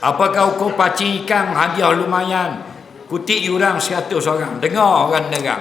Apakah hukum pacing ikan hadiah lumayan? Kutik yuran 100 orang. Dengar orang dengar.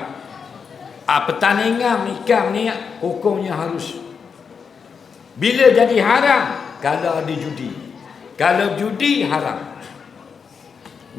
Ah, pertandingan ikan ni hukumnya harus. Bila jadi haram? Kalau ada judi. Kalau judi haram.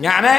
Nyak ni?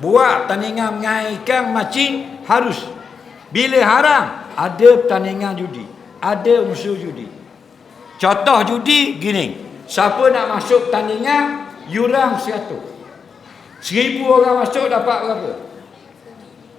Buat pertandingan dengan ikan macing harus. Bila haram? Ada pertandingan judi. Ada unsur judi. Contoh judi gini. Siapa nak masuk pertandingan yuran 100. Seribu orang masuk dapat berapa?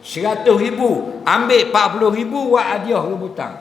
Seratus ribu. Ambil 40 ribu buat hadiah rebutan.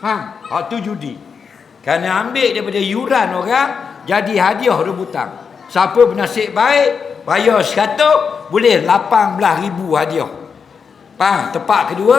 Faham? Hak tu judi. Kerana ambil daripada yuran orang jadi hadiah rebutan. Siapa bernasib baik bayar 100 boleh 18 ribu hadiah. Faham? Tempat kedua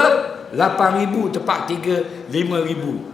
8 ribu tempat tiga 5 ribu.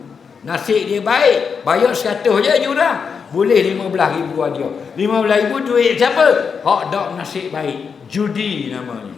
Nasib dia baik bayar 100 je yuran. Boleh 15 ribu hadiah. 15 ribu duit siapa? Hak dak nasib baik. Judi namanya.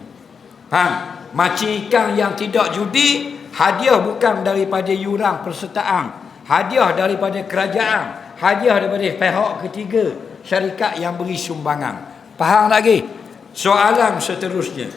Faham? Macam ikan yang tidak judi, hadiah bukan daripada yuran persertaan. Hadiah daripada kerajaan. Hadiah daripada pihak ketiga. Syarikat yang beri sumbangan. Faham lagi? Soalan seterusnya.